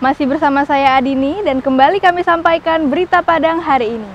Masih bersama saya Adini dan kembali kami sampaikan berita Padang hari ini.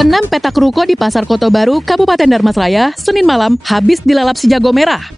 Enam petak ruko di Pasar Kota Baru, Kabupaten Darmasraya, Senin malam habis dilalap si jago merah.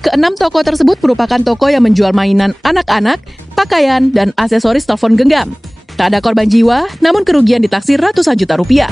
Keenam toko tersebut merupakan toko yang menjual mainan anak-anak, pakaian, dan aksesoris telepon genggam. Tak ada korban jiwa, namun kerugian ditaksir ratusan juta rupiah.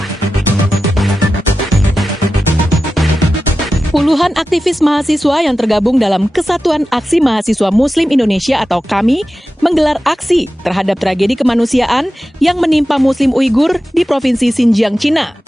Puluhan aktivis mahasiswa yang tergabung dalam Kesatuan Aksi Mahasiswa Muslim Indonesia atau KAMI menggelar aksi terhadap tragedi kemanusiaan yang menimpa Muslim Uighur di Provinsi Xinjiang, Cina.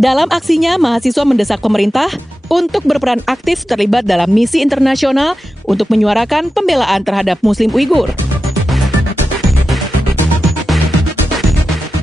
Dalam aksinya, mahasiswa mendesak pemerintah untuk berperan aktif terlibat dalam misi internasional untuk menyuarakan pembelaan terhadap Muslim Uighur.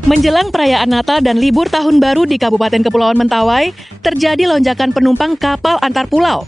Menjelang perayaan Natal dan libur tahun baru di Kabupaten Kepulauan Mentawai, terjadi lonjakan penumpang kapal antar pulau.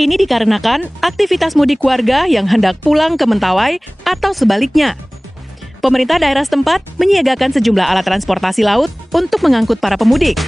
Ini dikarenakan aktivitas mudik warga yang hendak pulang ke Mentawai atau sebaliknya. Pemerintah daerah setempat menyiagakan sejumlah alat transportasi laut untuk mengangkut para pemudik.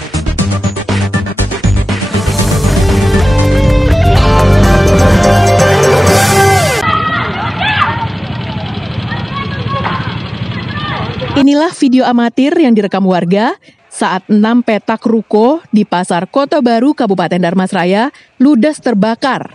Inilah video amatir yang direkam warga saat enam petak ruko di Pasar Kota Baru, Kabupaten Darmasraya, ludes terbakar.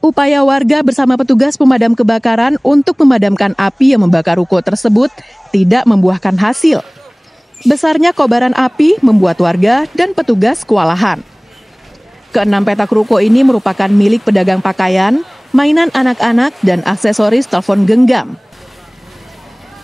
Upaya warga bersama petugas pemadam kebakaran untuk memadamkan api yang membakar ruko tersebut tidak membuahkan hasil. Besarnya kobaran api membuat warga dan petugas kewalahan. Keenam petak ruko ini merupakan milik pedagang pakaian, mainan anak-anak, dan aksesoris telepon genggam.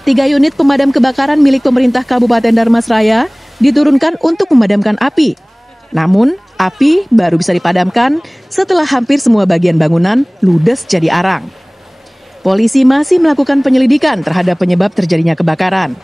Tiga unit pemadam kebakaran milik pemerintah Kabupaten Darmasraya diturunkan untuk memadamkan api. Namun, api baru bisa dipadamkan setelah hampir semua bagian bangunan ludes jadi arang. Polisi masih melakukan penyelidikan terhadap penyebab terjadinya kebakaran.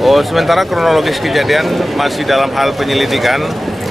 Oh, sementara kronologis kejadian masih dalam hal penyelidikan,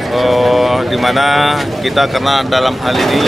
oh, di mana kita karena dalam hal ini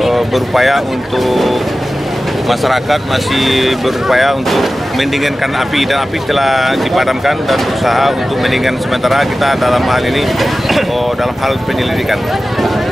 oh, berupaya untuk masyarakat masih berupaya untuk mendinginkan api dan api telah dipadamkan dan berusaha untuk mendingan sementara kita dalam hal ini oh, dalam hal penyelidikan.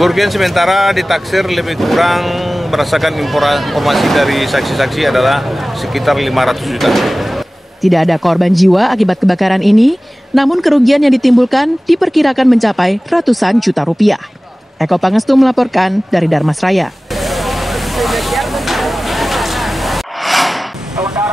Kerugian sementara ditaksir lebih kurang berdasarkan informasi dari saksi-saksi adalah sekitar 500 juta. Tidak ada korban jiwa akibat kebakaran ini, namun kerugian yang ditimbulkan diperkirakan mencapai ratusan juta rupiah. Eko Pangestu melaporkan dari Darmasraya.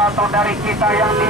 Saudara-saudari kita yang di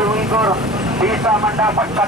bisa mendapatkan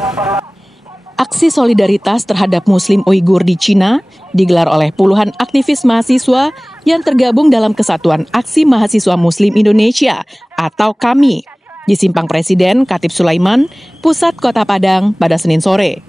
Aksi solidaritas terhadap Muslim Uighur di Cina digelar oleh puluhan aktivis mahasiswa yang tergabung dalam Kesatuan Aksi Mahasiswa Muslim Indonesia atau KAMI di Simpang Presiden Katib Sulaiman, Pusat Kota Padang pada Senin sore.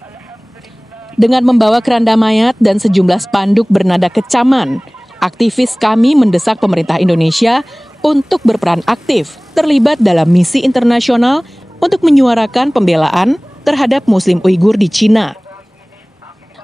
Dengan membawa keranda mayat dan sejumlah spanduk bernada kecaman, aktivis kami mendesak pemerintah Indonesia untuk berperan aktif terlibat dalam misi internasional untuk menyuarakan pembelaan terhadap Muslim Uighur di Cina.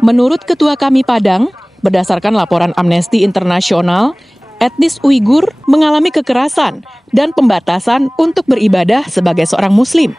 Menurut Ketua Kami Padang, berdasarkan laporan Amnesty Internasional, etnis Uighur mengalami kekerasan dan pembatasan untuk beribadah sebagai seorang Muslim.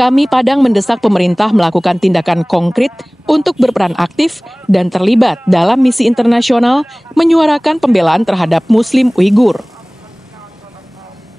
Kami Padang mendesak pemerintah melakukan tindakan konkret untuk berperan aktif dan terlibat dalam misi internasional menyuarakan pembelaan terhadap Muslim Uighur.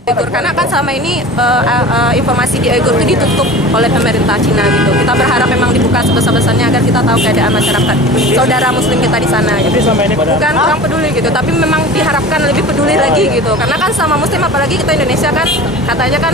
Uyghur karena kan selama ini uh, uh, informasi di Uyghur itu ditutup oleh pemerintah Cina gitu. Kita berharap memang dibuka sebesar-besarnya agar kita tahu keadaan masyarakat saudara muslim kita di sana gitu. Bukan kurang peduli gitu, tapi memang diharapkan lebih peduli lagi gitu. Karena kan sama muslim apalagi kita Indonesia kan katanya kan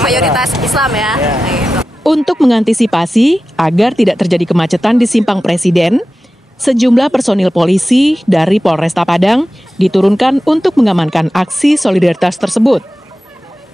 mayoritas Islam ya. Gitu. Untuk mengantisipasi agar tidak terjadi kemacetan di simpang Presiden, sejumlah personil polisi dari Polresta Padang diturunkan untuk mengamankan aksi solidaritas tersebut.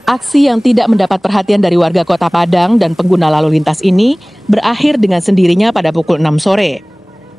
Aksi yang tidak mendapat perhatian dari warga kota Padang dan pengguna lalu lintas ini berakhir dengan sendirinya pada pukul 6 sore.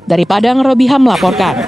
Dari Padang, Robiham melaporkan.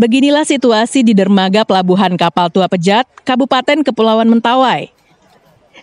Beginilah situasi di dermaga Pelabuhan Kapal Tua Pejat, Kabupaten Kepulauan Mentawai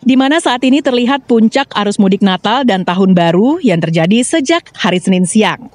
di mana saat ini terlihat puncak arus mudik Natal dan Tahun Baru yang terjadi sejak hari Senin siang.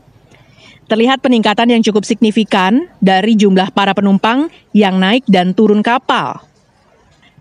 Terlihat peningkatan yang cukup signifikan dari jumlah para penumpang yang naik dan turun kapal.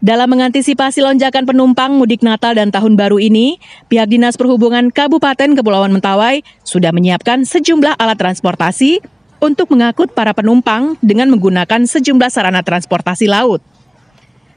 Dalam mengantisipasi lonjakan penumpang mudik Natal dan Tahun Baru ini, pihak Dinas Perhubungan Kabupaten Kepulauan Mentawai sudah menyiapkan sejumlah alat transportasi untuk mengangkut para penumpang dengan menggunakan sejumlah sarana transportasi laut.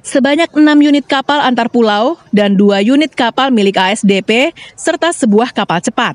Sebanyak enam unit kapal antar pulau dan dua unit kapal milik ASDP serta sebuah kapal cepat.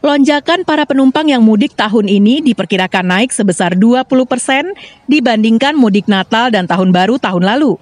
Lonjakan para penumpang yang mudik tahun ini diperkirakan naik sebesar 20 persen dibandingkan mudik Natal dan Tahun Baru tahun lalu.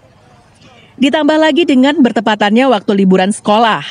Ditambah lagi dengan bertepatannya waktu liburan sekolah.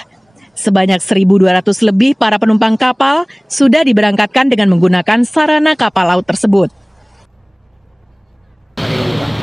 Sebanyak 1.200 lebih para penumpang kapal sudah diberangkatkan dengan menggunakan sarana kapal laut tersebut.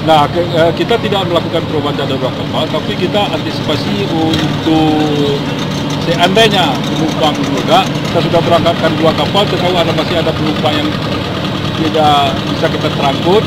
Nah, eh, kita tidak melakukan perubahan jadwal kapal, tapi kita antisipasi untuk seandainya penumpang juga kita sudah berangkatkan dua kapal kita tahu ada masih ada penumpang yang tidak bisa kita terangkut.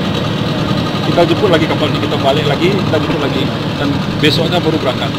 Kita jemput lagi kapal kita balik lagi kita jemput lagi dan besoknya baru berangkat.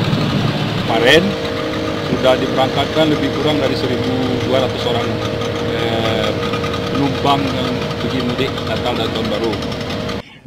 Kemarin sudah diberangkatkan lebih kurang dari 1.200 orang eh, penumpang yang pergi mudik Natal dan Tahun Baru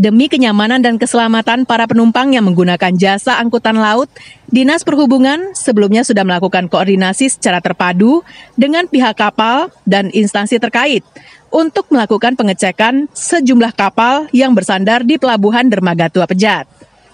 Demi kenyamanan dan keselamatan para penumpang yang menggunakan jasa angkutan laut, Dinas Perhubungan sebelumnya sudah melakukan koordinasi secara terpadu dengan pihak kapal dan instansi terkait untuk melakukan pengecekan sejumlah kapal yang bersandar di Pelabuhan Dermaga Tua Pejat.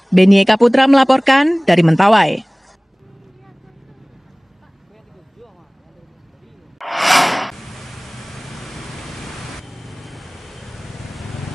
Beni Eka Putra melaporkan dari Mentawai.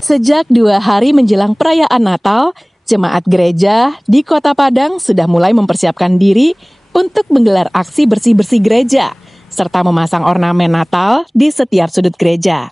Sejak dua hari menjelang perayaan Natal, jemaat gereja di Kota Padang sudah mulai mempersiapkan diri untuk menggelar aksi bersih-bersih gereja, serta memasang ornamen Natal di setiap sudut gereja.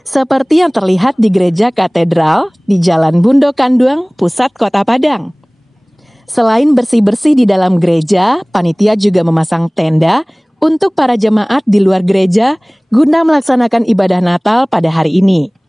Seperti yang terlihat di gereja katedral di Jalan Bundo Kanduang, pusat Kota Padang. Selain bersih-bersih di dalam gereja, panitia juga memasang tenda untuk para jemaat di luar gereja guna melaksanakan ibadah Natal pada hari ini.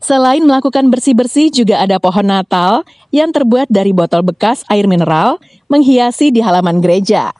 Selain melakukan bersih-bersih, juga ada pohon Natal yang terbuat dari botol bekas air mineral menghiasi di halaman gereja.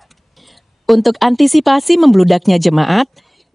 Untuk antisipasi membludaknya jemaat,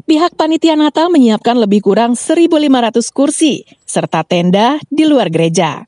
pihak panitia Natal menyiapkan lebih kurang 1.500 kursi serta tenda di luar gereja.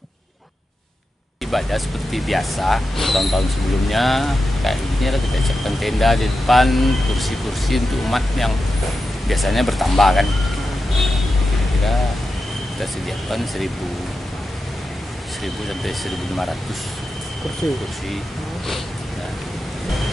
Ibadah seperti biasa, tahun-tahun sebelumnya kayak gini kita siapkan tenda di depan, kursi-kursi untuk umat yang biasanya bertambah kan. Kira-kira kita sediakan 1000 1000 sampai 1500 kursi kursi nah,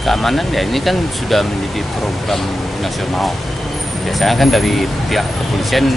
keamanan ya ini kan sudah menjadi program nasional biasanya kan dari pihak kepolisian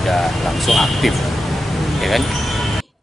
sudah langsung aktif ya kan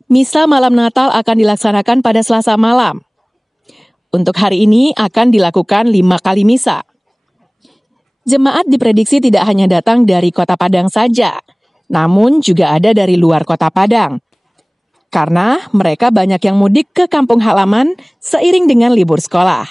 Misa malam Natal akan dilaksanakan pada Selasa malam. Untuk hari ini akan dilakukan lima kali misa. Jemaat diprediksi tidak hanya datang dari kota Padang saja, namun juga ada dari luar kota Padang. Karena mereka banyak yang mudik ke kampung halaman seiring dengan libur sekolah.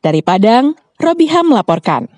Dari Padang, Robiham melaporkan.